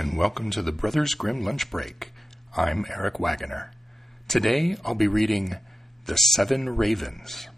and welcome to the Brothers Grimm Lunch Break. I'm Eric Wagoner. Today I'll be reading The Seven Ravens.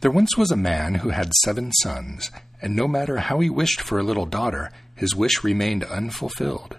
There once was a man who had seven sons, and no matter how he wished for a little daughter, his wish remained unfulfilled.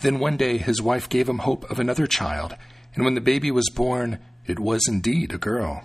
Then one day his wife gave him hope of another child, and when the baby was born, it was indeed a girl.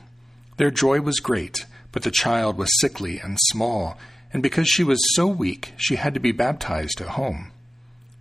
Their joy was great, but the child was sickly and small, and because she was so weak, she had to be baptized at home.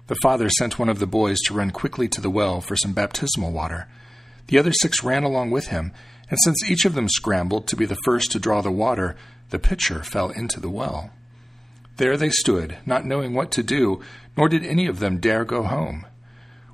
The father sent one of the boys to run quickly to the well for some baptismal water. The other six ran along with him, and since each of them scrambled to be the first to draw the water, the pitcher fell into the well. There they stood, not knowing what to do, nor did any of them dare go home.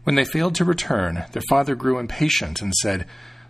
When they failed to return, their father grew impatient and said,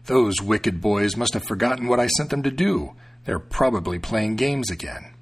Those wicked boys must have forgotten what I sent them to do. They're probably playing games again.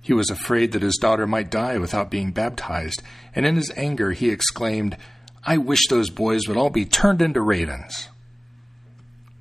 He was afraid that his daughter might die without being baptized, and in his anger he exclaimed, I wish those boys would all be turned into ravens.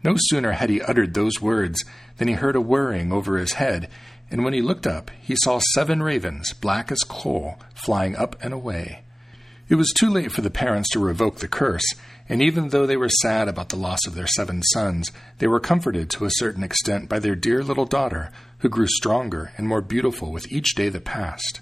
No sooner had he uttered those words than he heard a whirring over his head, and when he looked up, he saw seven ravens, black as coal, flying up and away. It was too late for the parents to revoke the curse, and even though they were sad about the loss of their seven sons, they were comforted to a certain extent by their dear little daughter, who grew stronger and more beautiful with each day that passed.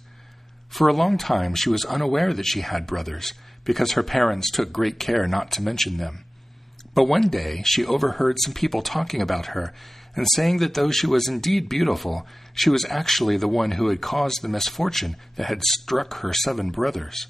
For a long time she was unaware that she had brothers, because her parents took great care not to mention them. But one day she overheard some people talking about her, and saying that though she was indeed beautiful, she was actually the one who had caused the misfortune that had struck her seven brothers.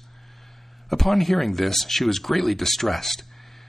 Upon hearing this, she was greatly distressed.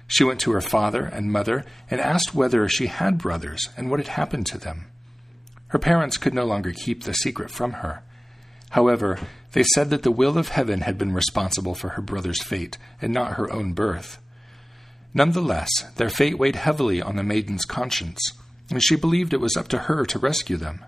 She went to her father and mother and asked whether she had brothers and what had happened to them. Her parents could no longer keep the secret from her. However, they said that the will of heaven had been responsible for her brother's fate and not her own birth. Nonetheless, their fate weighed heavily on the maiden's conscience, and she believed it was up to her to rescue them.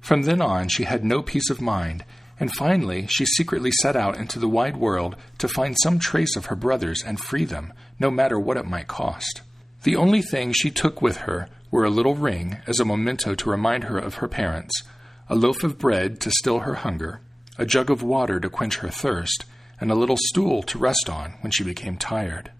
From then on, she had no peace of mind and finally she secretly set out into the wide world to find some trace of her brothers and free them, no matter what it might cost. The only thing she took with her were a little ring as a memento to remind her of her parents, a loaf of bread to still her hunger, a jug of water to quench her thirst, and a little stool to rest on when she became tired.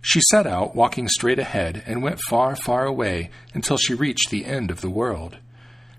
She set out, walking straight ahead, and went far, far away until she reached the end of the world.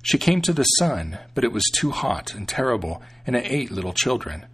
She came to the sun, but it was too hot and terrible, and it ate little children.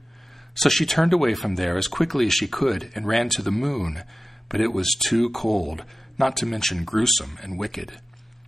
So she turned away from there as quickly as she could and ran to the moon, but it was too cold, not to mention gruesome and wicked.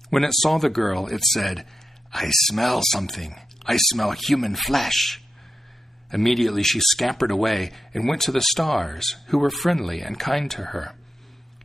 When it saw the girl, it said, I smell something. I smell human flesh. Immediately she scampered away and went to the stars, who were friendly and kind to her.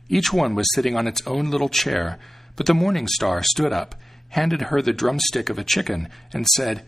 Each one was sitting on its own little chair, but the morning star stood up handed her the drumstick of a chicken, and said,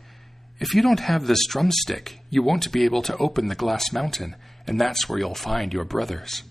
If you don't have this drumstick, you won't be able to open the glass mountain, and that's where you'll find your brothers.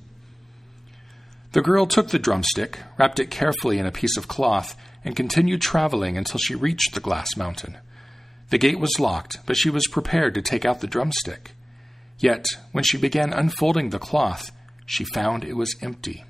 The girl took the drumstick, wrapped it carefully in a piece of cloth, and continued traveling until she reached the glass mountain. The gate was locked, but she was prepared to take out the drumstick. Yet, when she began unfolding the cloth, she found it was empty.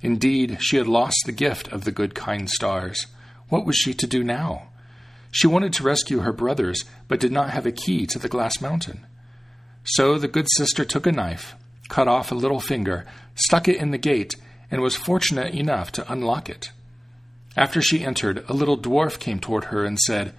Indeed, she had lost the gift of the good kind stars. What was she to do now? She wanted to rescue her brothers, but did not have a key to the glass mountain. So the good sister took a knife, cut off a little finger, stuck it in the gate, and was fortunate enough to unlock it. After she entered, a little dwarf came toward her and said,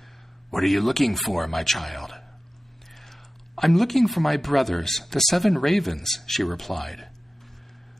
What are you looking for, my child? I'm looking for my brothers, the seven ravens, she replied.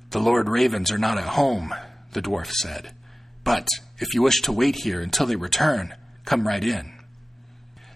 The Lord Ravens are not at home, the dwarf said. But if you wish to wait here until they return, come right in.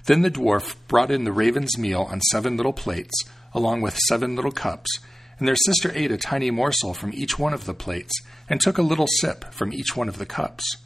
Then the dwarf brought in the raven's meal on seven little plates, along with seven little cups, and their sister ate a tiny morsel from each one of the plates, and took a little sip from each one of the cups.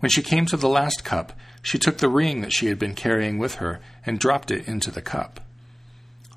When she came to the last cup, she took the ring that she had been carrying with her and dropped it into the cup.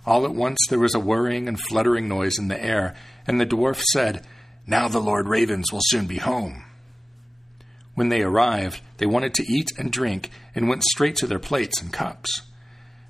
All at once there was a whirring and fluttering noise in the air, and the dwarf said, Now the Lord Ravens will soon be home. When they arrived, they wanted to eat and drink and went straight to their plates and cups.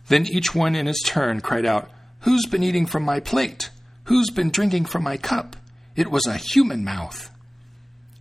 Then each one in his turn cried out, Who's been eating from my plate? Who's been drinking from my cup? It was a human mouth.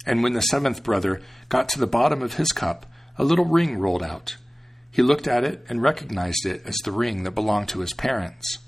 And when the seventh brother got to the bottom of his cup, a little ring rolled out. He looked at it and recognized it as the ring that belonged to his parents.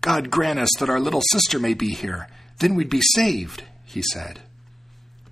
God grant us that our little sister may be here, then we'd be saved, he said.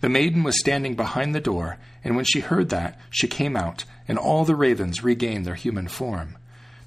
The maiden was standing behind the door, and when she heard that, she came out, and all the ravens regained their human form.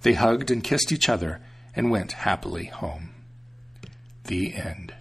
They hugged and kissed each other and went happily home. The end.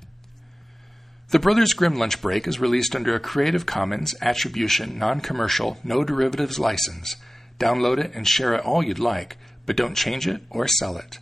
The Brothers Grimm Lunch Break is released under a Creative Commons Attribution Non Commercial No Derivatives license. Download it and share it all you'd like, but don't change it or sell it.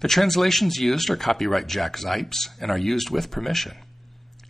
The translations used are copyright Jack Zipes and are used with permission.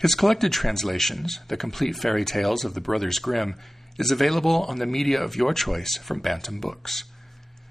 His collected translations, The Complete Fairy Tales of the Brothers Grimm, is available on the media of your choice from Bantam Books.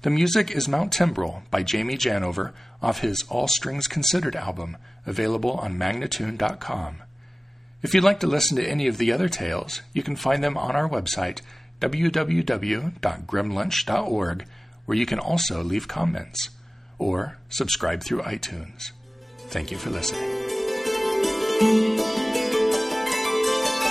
The music is Mount Timbrel by Jamie Janover off his All Strings Considered album, available on Magnatune.com. If you'd like to listen to any of the other tales, you can find them on our website, www.grimmlunch.org, where you can also leave comments or subscribe through iTunes. Thank you for listening.